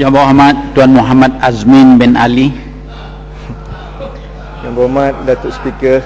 Yang berhormat Tuan Muhammad Azmin bin Ali Yang berhormat Datuk Speaker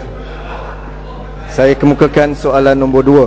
Saya kemukakan soalan nombor dua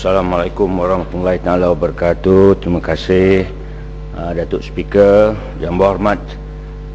Assalamualaikum warahmatullahi taala wabarakatuh. Terima kasih uh, Datuk Speaker yang berhormat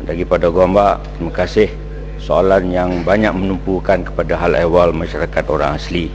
daripada Gombak. Terima kasih soalan yang banyak menumpukan kepada hal ehwal masyarakat orang asli.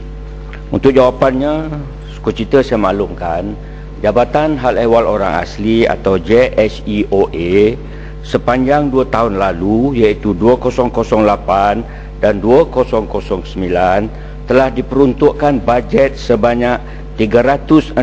Untuk jawapannya, suka cerita saya maklumkan Jabatan Hal Ehwal Orang Asli atau JSEOA sepanjang 2 tahun lalu iaitu 2008 dan 2009 telah diperuntukkan bajet sebanyak 366.1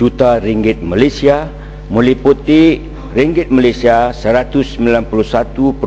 juta ringgit Malaysia meliputi ringgit Malaysia 191.8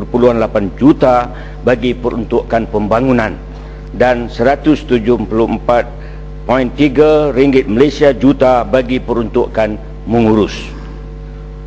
juta bagi peruntukan pembangunan dan 174.3 ringgit Malaysia juta bagi peruntukan mengurus.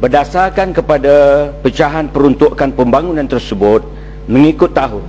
Berdasarkan kepada pecahan peruntukan pembangunan tersebut mengikut tahun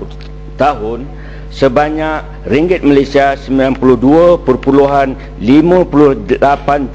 tahun sebanyak ringgit Malaysia 92.58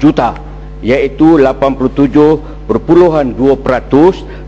juta iaitu 87.2%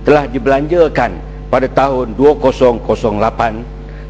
telah dibelanjakan pada tahun 2008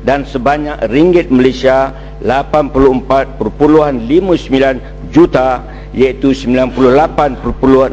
dan sebanyak ringgit Malaysia 84.59 juta iaitu 98.6%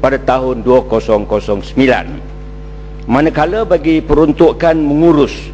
pada tahun 2009 manakala bagi peruntukan mengurus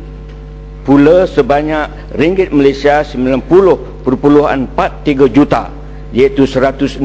pula sebanyak ringgit Malaysia 90.43 juta iaitu 106%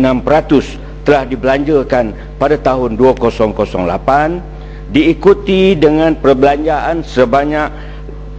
telah dibelanjakan pada tahun 2008 diikuti dengan perbelanjaan sebanyak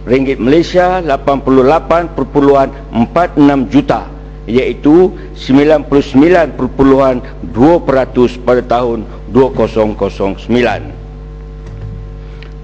ringgit Malaysia 88.46 juta iaitu 99.2% pada tahun 2009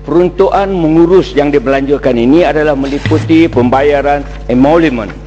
peruntukan mengurus yang dibelanjakan ini adalah meliputi pembayaran emolument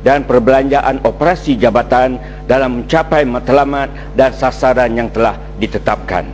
dan perbelanjaan operasi jabatan dalam mencapai matlamat dan sasaran yang telah ditetapkan.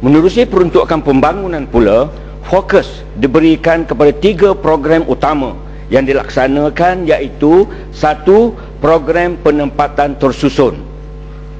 Menerusi peruntukan pembangunan pula, fokus diberikan kepada tiga program utama yang dilaksanakan iaitu satu program penempatan tersusun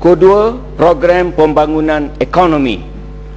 kedua program pembangunan ekonomi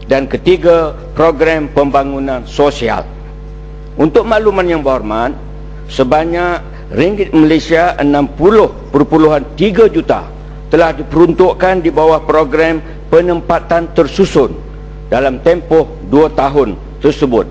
dan ketiga program pembangunan sosial untuk makluman yang berhormat sebanyak ringgit Malaysia 60.3 juta telah diperuntukkan di bawah program penempatan tersusun dalam tempoh 2 tahun tersebut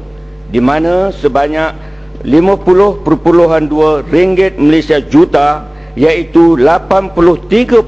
di mana sebanyak 50.2 ringgit Malaysia juta iaitu 83%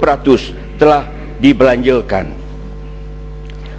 telah dibelanjakan.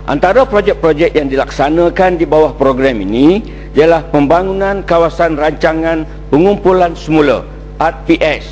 Antara projek-projek yang dilaksanakan di bawah program ini ialah pembangunan kawasan rancangan pengumpulan semula RPS,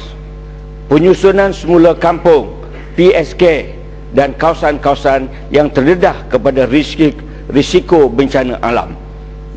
penyusunan semula kampung PSK dan kawasan-kawasan yang terdedah kepada risiko, bencana alam.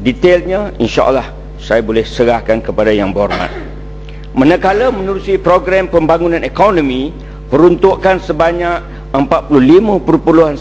Detailnya insya-Allah saya boleh serahkan kepada yang berhormat. Manakala menerusi program pembangunan ekonomi, peruntukan sebanyak 45.1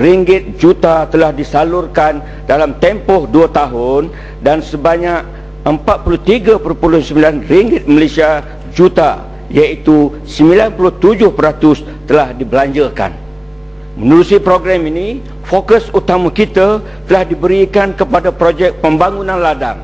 ringgit juta telah disalurkan dalam tempoh 2 tahun dan sebanyak 43.9 ringgit Malaysia juta iaitu 97% telah dibelanjakan. Menerusi program ini, fokus utama kita telah diberikan kepada projek pembangunan ladang,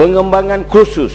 pengembangan kursus,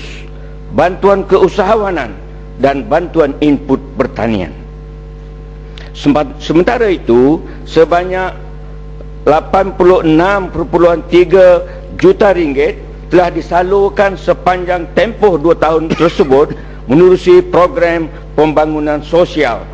bantuan keusahawanan dan bantuan input pertanian. Sementara itu, sebanyak 86.3 juta ringgit telah disalurkan sepanjang tempoh 2 tahun tersebut menerusi program pembangunan sosial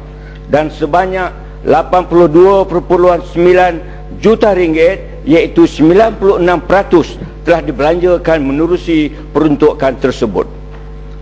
dan sebanyak 82.9 juta ringgit iaitu 96% telah dibelanjakan menerusi peruntukan tersebut.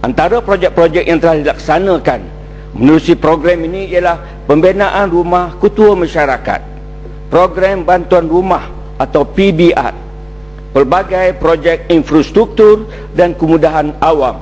Antara projek-projek yang telah dilaksanakan menerusi program ini ialah pembinaan rumah ketua masyarakat, program bantuan rumah atau PBR, pelbagai projek infrastruktur dan kemudahan awam,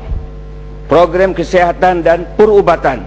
program kesihatan dan perubatan,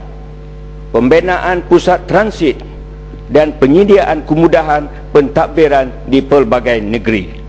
pembinaan pusat transit dan penyediaan kemudahan pentadbiran di pelbagai negeri.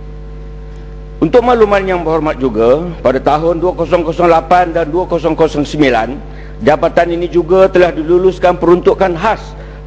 Untuk makluman yang berhormat juga, pada tahun 2008 dan 2009, jabatan ini juga telah diluluskan peruntukan khas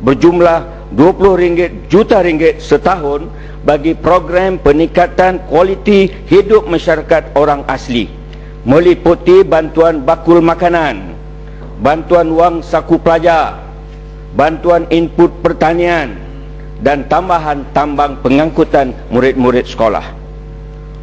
berjumlah RM20 juta ringgit setahun bagi program peningkatan kualiti hidup masyarakat orang asli meliputi bantuan bakul makanan, bantuan wang saku pelajar, bantuan input pertanian dan tambahan tambang pengangkutan murid-murid sekolah.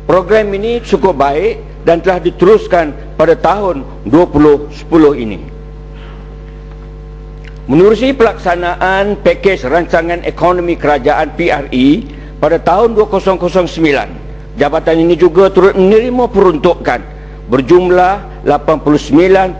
Program ini cukup baik dan telah diteruskan pada tahun 2010 ini. Menerusi pelaksanaan pakej rancangan ekonomi kerajaan PRE pada tahun 2009, jabatan ini juga turut menerima peruntukan berjumlah 89.9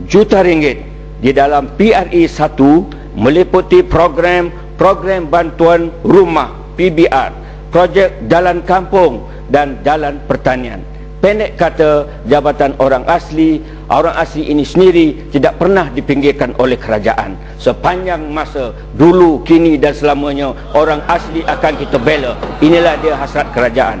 juta ringgit di dalam PRE 1 meliputi program program bantuan rumah PBR projek jalan kampung dan jalan pertanian. Pendek kata, jabatan orang asli, orang asli ini sendiri tidak pernah dipinggirkan oleh kerajaan. Sepanjang masa, dulu, kini dan selamanya, orang asli akan kita bela. Inilah dia hasrat kerajaan.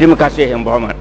Terima kasih yang berhormat.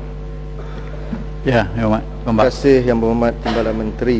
Ya, Yang Berhormat. Terima kasih Yang Berhormat Timbalan Menteri.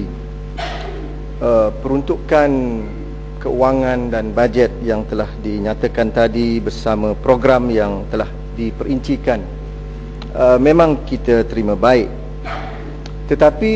Uh, peruntukan keuangan dan bajet yang telah dinyatakan tadi bersama program yang telah diperincikan uh, memang kita terima baik. Tetapi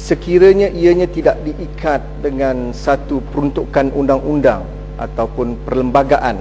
sekiranya ianya tidak diikat dengan satu peruntukan undang-undang ataupun perlembagaan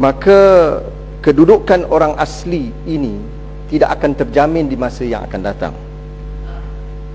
maka kedudukan orang asli ini tidak akan terjamin di masa yang akan datang.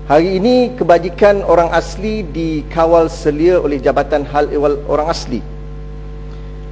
Hari ini kebajikan orang asli dikawal selia oleh Jabatan Hal Ehwal Orang Asli.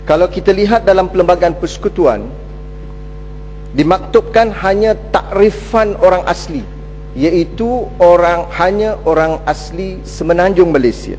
Kalau kita lihat dalam perlembagaan persekutuan dimaktubkan hanya takrifan orang asli iaitu orang hanya orang asli semenanjung Malaysia.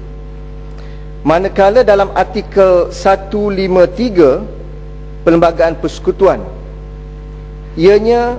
Manakala dalam artikel 153 perlembagaan persekutuan ianya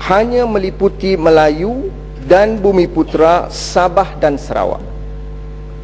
hanya meliputi Melayu dan Bumi Putra, Sabah dan Sarawak.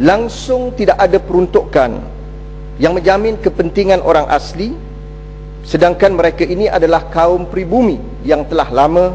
Langsung tidak ada peruntukan yang menjamin kepentingan orang asli sedangkan mereka ini adalah kaum pribumi yang telah lama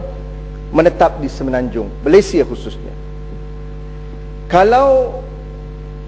menetap di semenanjung Malaysia khususnya. Kalau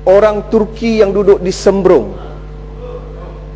orang Turki yang duduk di Sembrong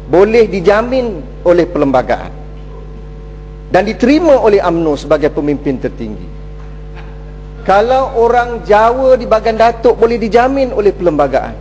boleh dijamin oleh perlembagaan dan diterima oleh AMNO sebagai pemimpin tertinggi kalau orang Jawa di Bagan Datuk boleh dijamin oleh perlembagaan.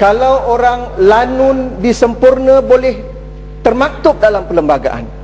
Kalau orang Lanun di Sempurna boleh termaktub dalam perlembagaan.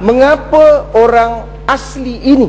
Mengapa orang asli ini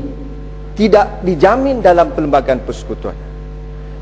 tidak dijamin dalam perlembagaan persekutuan?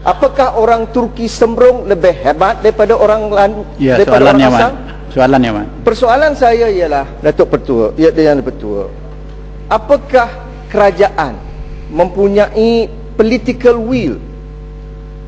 Apakah orang Turki Sembrong lebih hebat daripada orang Lan Ya, daripada orang asal? Soalannya, Mat. Persoalan saya ialah Datuk Pertua, ya yang Pertua. Apakah kerajaan mempunyai political will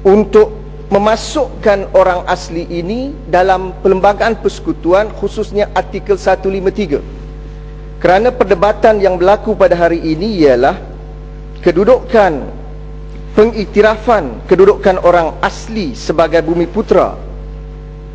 untuk memasukkan orang asli ini dalam perlembagaan persekutuan khususnya artikel 153 kerana perdebatan yang berlaku pada hari ini ialah kedudukan pengiktirafan kedudukan orang asli sebagai bumi putra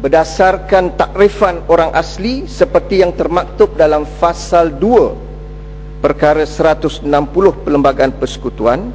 berdasarkan takrifan orang asli seperti yang termaktub dalam fasal 2 perkara 160 perlembagaan persekutuan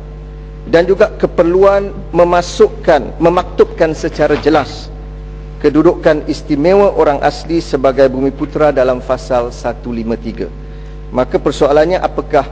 dan juga keperluan memasukkan memaktubkan secara jelas kedudukan istimewa orang asli sebagai bumi putra dalam fasal 153 maka persoalannya apakah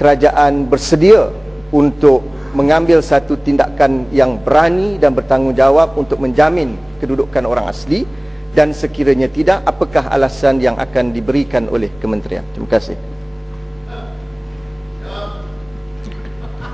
kerajaan bersedia untuk mengambil satu tindakan yang berani dan bertanggungjawab untuk menjamin kedudukan orang asli? Dan sekiranya tidak apakah alasan yang akan diberikan oleh kementerian? Terima kasih.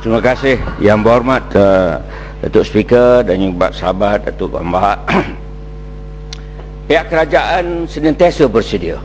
Terima kasih. Yang berhormat uh, Datuk Speaker dan juga sahabat Datuk Bambak. Pihak kerajaan senantiasa bersedia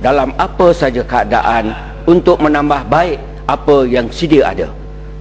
dalam apa saja keadaan untuk menambah baik apa yang sedia ada.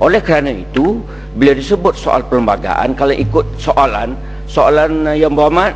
Oleh kerana itu, bila disebut soal perlembagaan, kalau ikut soalan, soalan yang berhormat,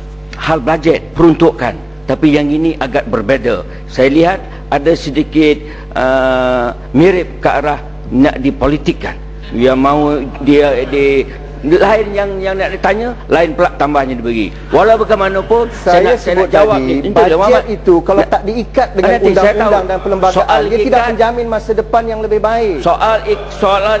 hal bajet, peruntukan. Tapi yang ini agak berbeza. Saya lihat ada sedikit uh, mirip ke arah nak dipolitikkan yang mau dia di lain yang yang nak ditanya lain pula tambahnya diberi walau bagaimanapun Saya, nak, sebut nak jawab tadi, ni Itu dia, bajet Muhammad. itu kalau Nak- tak diikat dengan saya undang-undang dan perlembagaan, Soal dia tidak ikat- menjamin masa depan yang lebih baik. Soal ik, soalan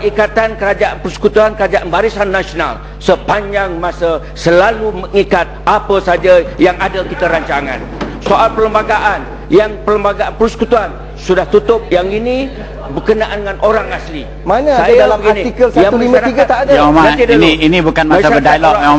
ikatan kerajaan persekutuan kerajaan barisan nasional sepanjang masa selalu mengikat apa saja yang ada kita rancangan. Soal perlembagaan yang perlembagaan persekutuan sudah tutup yang ini berkenaan dengan orang asli. Mana ada dalam artikel 153 yang masyarakat- tak ada. Ya, dulu. ini- ini bukan masa Masyarakat berdialog, ya, asli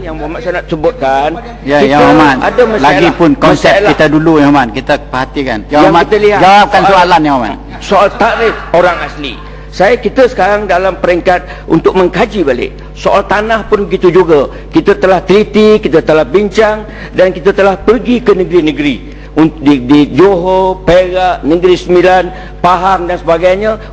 Yang Muhammad saya nak sebutkan. Ya, ya. Ada masalah. Lagipun konsep masalah kita dulu ya Muhammad, kita perhatikan. Ya lihat jawabkan soal- soalan ya Muhammad. soal takrif orang asli. Saya kita sekarang dalam peringkat untuk mengkaji balik. Soal tanah pun begitu juga. Kita telah teliti, kita telah bincang dan kita telah pergi ke negeri-negeri di, di Johor, Perak, Negeri Sembilan, Pahang dan sebagainya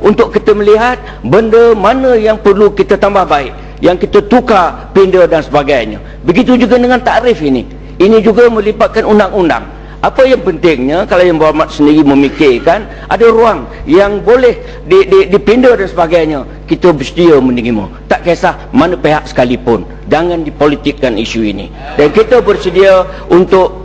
untuk kita melihat benda mana yang perlu kita tambah baik, yang kita tukar pindah dan sebagainya. Begitu juga dengan takrif ini. Ini juga melibatkan undang-undang. Apa yang pentingnya kalau yang berhormat sendiri memikirkan ada ruang yang boleh di, di, dipindah dan sebagainya kita bersedia menerima kisah mana pihak sekalipun. Jangan dipolitikkan isu ini. Dan kita bersedia untuk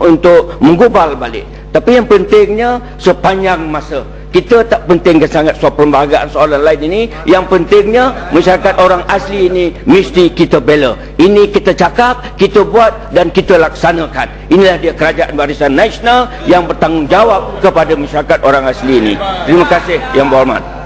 untuk menggubal balik. Tapi yang pentingnya sepanjang masa. Kita tak pentingkan sangat soal perlembagaan soalan lain ini. Yang pentingnya masyarakat orang asli ini mesti kita bela. Ini kita cakap kita buat dan kita laksanakan. Inilah dia kerajaan barisan nasional yang bertanggungjawab kepada masyarakat orang asli ini. Terima kasih yang berhormat